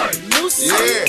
Yeah.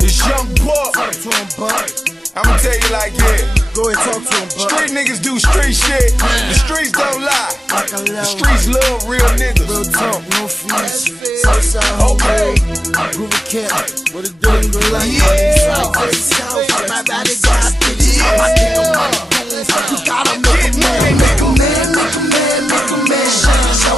It's Young Buck. Talk to him, Buck. I'ma tell you like yeah. Go ahead, talk to him, Buck. Street niggas do street shit. The streets don't lie. The streets love real niggas. Real talk, no fees. Southside Okay. homie. Groovy cat. What it do? Go like Yeah. South to South. My body got it. My dick on my bones. You gotta make a man, make a man, make a man, make a man.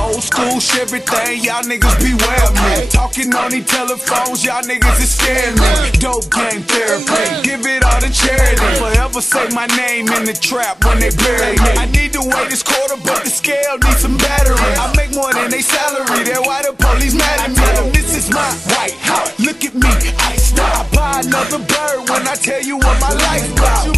Old school shit, everything, y'all niggas beware me. Talking on these telephones, y'all niggas is scaring me. Dope game therapy, give it all to charity. Forever say my name in the trap when they bury me. I need to weigh this quarter, but the scale needs some battery. I make more than they salary, that's why the police mad at me. This is my white house. Look at me, I stop. Buy another bird when I tell you what my life about.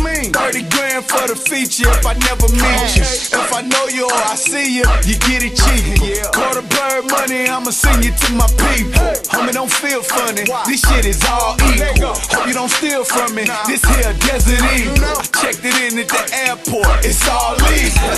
You 30 grand for the feature if I never meet you. If I know you or I see you, you get it cheap. Quarter bird money, I'ma send you to my people. Homie, don't feel funny. This shit is all equal. Hope you don't steal from me. This here desert eagle. Checked it in at the airport. It's all legal.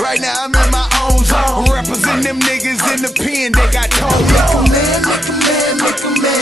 right now I'm in my own zone. Represent them niggas in the pen. They got told Make a man, make a man, make a man.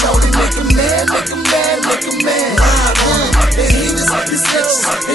Shorty, make a man, make a man, make a man.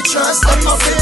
Snitches. They try to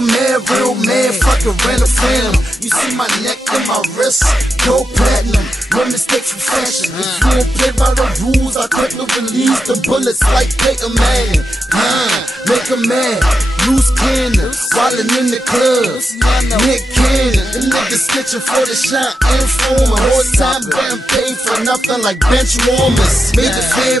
a man, real man, fucking random phantom. You see my neck and my wrist, go platinum. No mistakes for fashion. If you don't play by the rules, I quickly release the bullets like Peyton Manning. Huh, make a man, loose cannon, wildin' in the clubs. Nick Cannon, the niggas snitching for the shot informer. Whole time getting paid for nothing like bench warmers. Made the fan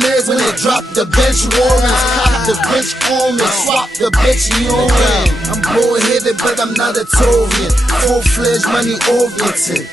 meds when they dropped the bench warmers. Cop the bench warmers, swap the bitch urine. I'm bullheaded, but I'm not a Torian. Full fledged money oriented.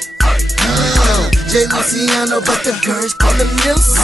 Uh, Jay Luciano, but the girls call him Lil C.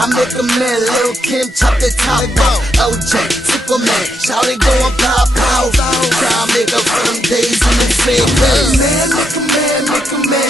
I make a man, Lil Kim, chop the top off. OJ, Superman, shout it going pow pow. Try make up for them days in the fake Make a man, make a man, make a man.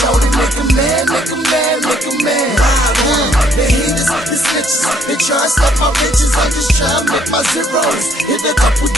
Shout it, make a man, make a man, make a man. Ride one, the haters, the snitches, they try to stop my riches. I'm just trying to make my zeros. Hit a couple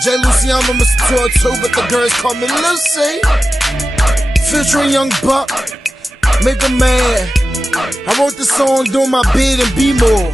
Jay Luciano, Mr. Tour too, but the girls call me Lucy. Featuring Young Buck, make a man. I wrote this song doing my bid and be more.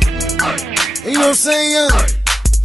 You know what I'm saying?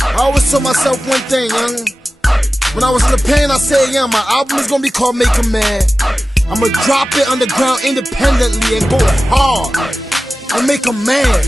I always told myself one thing, young. When I was in the pen, I said, young, my album is gonna be called Make a Man. I'ma drop it underground independently and go hard and make a man.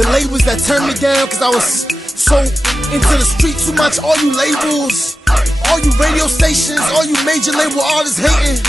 The labels that turned me down because I was so into the street too much. All you labels, all you radio stations, all you major label artists hating.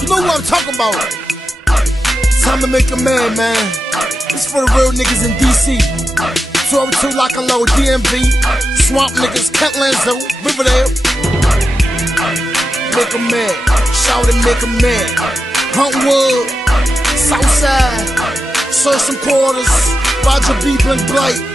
you know what I'm talking about. Time to make a man, man. This for the real niggas in DC. 12 Lock and Load, DMV, Swamp niggas, Kent Lanzo, Riverdale. Make a man, shout and make a man. Huntwood, Southside, serve some quarters. Roger B. Blink Blight.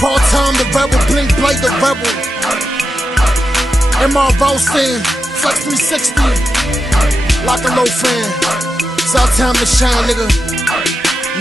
Part time the rebel, Blink Blight the rebel. MR Ralston, Flex 360. Lock a Low fan. It's our time to shine, nigga.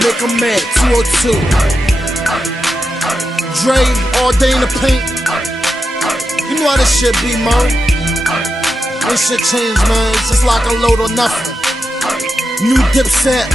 Make a man, 202. Dre, all day in the paint. You know how this shit be, mo. This shit change, man. It's just like a load or nothing. New Dipset,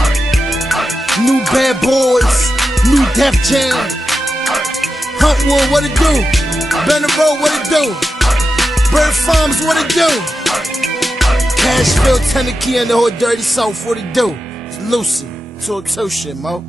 new Bad Boys, new Def Jam. Huntwood, what it do? Benning Road, what it do? Bird Farms, what it do? Cashville, Tennessee, and the whole dirty south, what it do? It's Lucy, to a shit, mo.